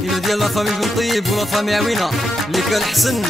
هادي ديال la famille بن طيب و la famille عوينة اللي كان حسن.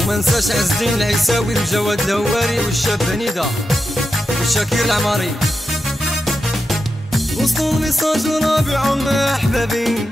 وما نساش عز الدين العيساوي وجواد الهواري والشاب هنيدة والشاكير العماري. وصلوا ال message الرباعة أحبابي.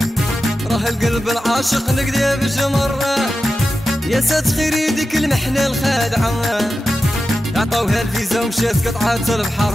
راه القلب العاشق نقدي بجمرة يا سات خير يديك المحنة الخادعة عطاوها الفيزا ومشات قطعة البحر.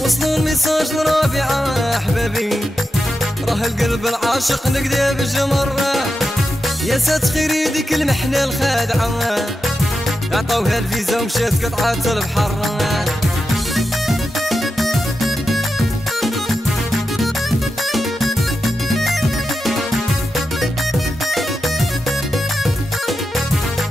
وصلوا الميساج الرابعة أحبابي. راه القلب العاشق نقدي بجمرة يا سات خير يديك المحنة الخادعة عطاوها الفيزا ومشات قطعة البحر.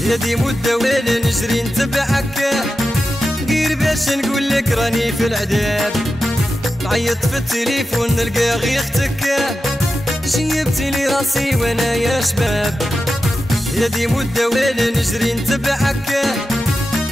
يدي مدة وين نجري نتبعك. غير باش نقول لك راني في العذاب نعيط في التليفون نلقى غير أختك شيبتي لي راسي وأنا يا شباب. يدي مدة وين نجري نتبعك.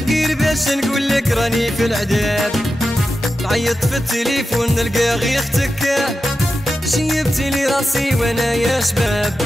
غير باش نقول لك راني في العذاب نعيط في التليفون نلقى غير أختك شيبتي لي راسي وأنا يا شباب.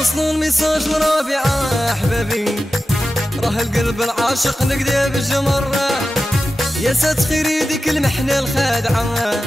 وصلوا الميساج الرابعة أحبابي. راه القلب العاشق نقدر بجمرة يا سات خير يديك المحنة الخادعة.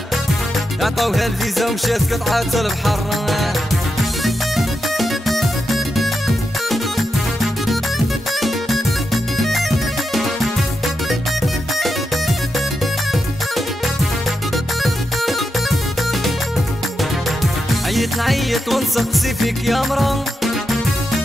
عطاوها الفيزا ومشات قطعة البحر. عيط نعيط ونسقسي فيك يا مرا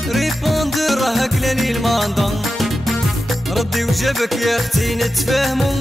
répondeur راه كلاني الماندان ردي وجابك يا أختي نتفاهمو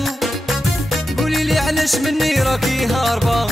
قولي لي علاش مني راكي هاربة؟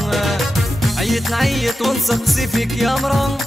عيط نعيط ونسقسي فيك يا مرا.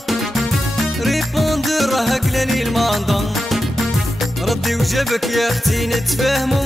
répondeur راه كلاني الماندان ردي وجابك يا أختي نتفاهمو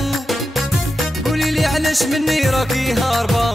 قولي لي علاش مني راكي هاربة؟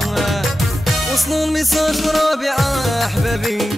وصلوا الميساج الرابعة أحبابي.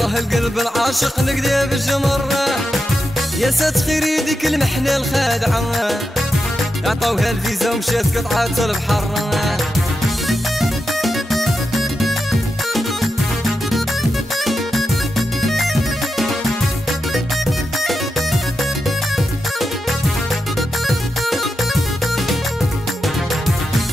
راه القلب العاشق نقدر بالجمرة يا سات خير يديك المحنة الخادعة عطاوها الفيزا ومشات قطعة البحر.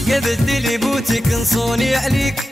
قبل لي بوتك نصوني عليك.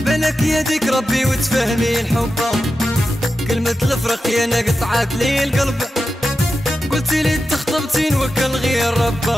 بالك يديك ربي وتفهمي الحب كلمة الفرق يا أنا قطعت لي القلب. تخطبتي وكل غير ربا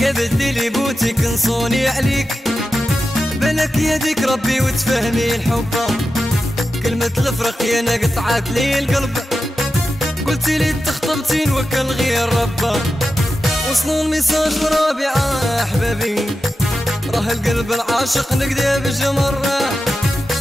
قبل لي بوتك نصوني عليك. بالك يديك ربي وتفهمي الحب. كلمة الفرق يا أنا قطعت لي القلب. قلتي لي تخطبتي وكل غير ربا وصلوا الميساج الرابعة أحبابي. راه القلب العاشق نقدر بجمرة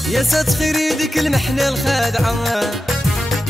يا سات خير يديك المحنة الخادعة.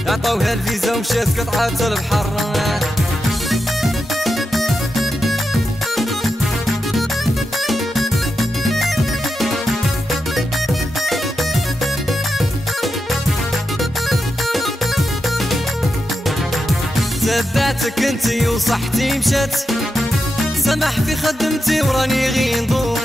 عطاوها الفيزا ومشات قطعة البحر. تبعتك انتي وصحتي مشات سمح في خدمتي وراني غي ندور.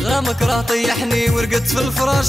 غرامك راه طيحني ورقدت في الفراش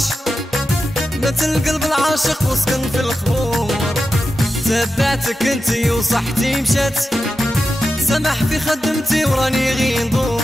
مات القلب العاشق وسكن في الخمور تبعتك انتي وصحتي مشات سمح في خدمتي وراني غي ندور.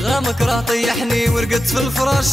غرامك راه طيحني ورقدت في الفراش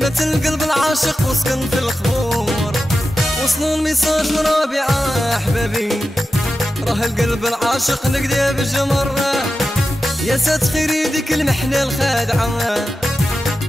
مات القلب العاشق وسكن في الخمور وصلوا ال message الرباعة أحبابي راه القلب العاشق نقدي بجمرة يا سات خير يديك المحنة الخادعة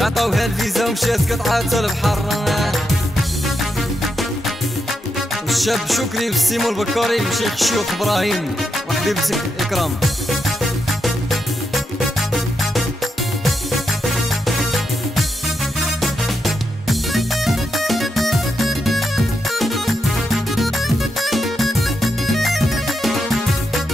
عطاوها الفيزا ومشات قطعة البحر. الشاب شكري والسيمو البكاري والشيخ شيوخ إبراهيم. وحبيبتك إكرام.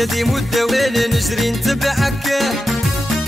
يدي مدة وين نجري نتبعك؟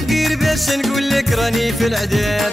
غير باش نقول لك راني في العذاب.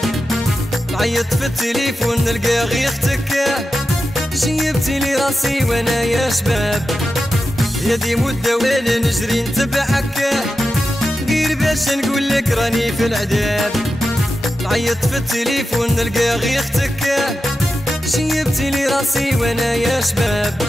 نعيط في التليفون نلقى غير أختك شيبتي لي راسي وأنا يا شباب. يا دي مدة وين نجري نتبعك؟ غير باش نقول لك راني في العذاب. نعيط في التليفون نلقى غير أختك شيبتي لي راسي وأنا يا شباب.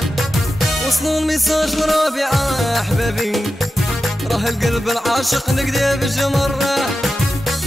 وصلوا الميساج لرابعة احبابي راه القلب العاشق نقدر بجمرة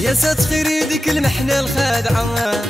يا سات خيري ديك المحنة الخادعة.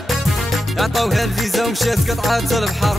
عطاوها الفيزا ومشات قطعات البحر.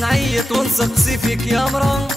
نعيط ونسقسي فيك يا مرا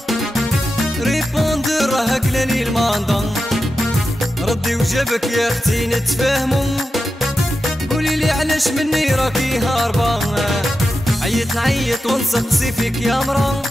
répondeur راه كلاني الماندا ردي وجبك يا أختي نتفاهمو. قولي لي علاش مني راكي هاربة. عيط نعيط ونسقسي فيك يا مرا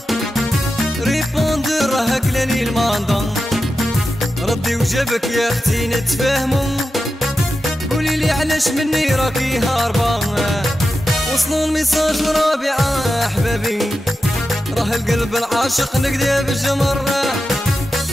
répondeur راه كلاني الماندا ردي وجبك يا أختي نتفاهمو. قولي لي علاش مني راكي هاربة. وصلوا الميساج الرابعة أحبابي. راه القلب العاشق نقدر بالجمرة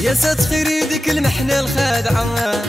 يا سات خيري ديك المحنة الخادعة.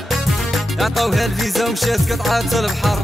عطاوها الفيزا ومشات قطعات البحر.